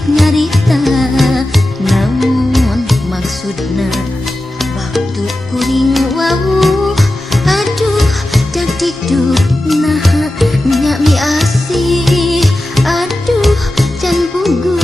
baik nyarita namun maksudna waktu kuring wau aduh dak dikduk nah nya mi asih aduh dan bugu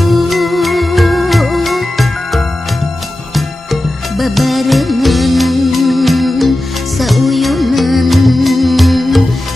babarengan sauyunan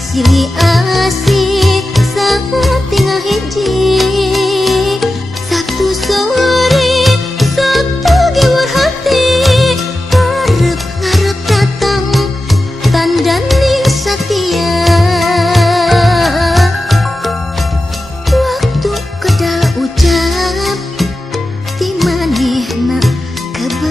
silih asih saat tengah hiji.